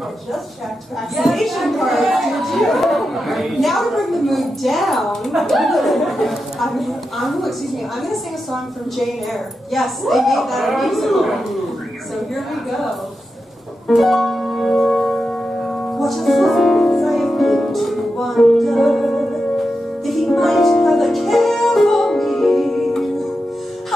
I just checked vaccination cards, did you? Now to bring the mood down, I'm, I'm, excuse me, I'm going to sing a song from Jane Eyre. Yes, they made that a musical. So here we go.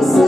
Jesus.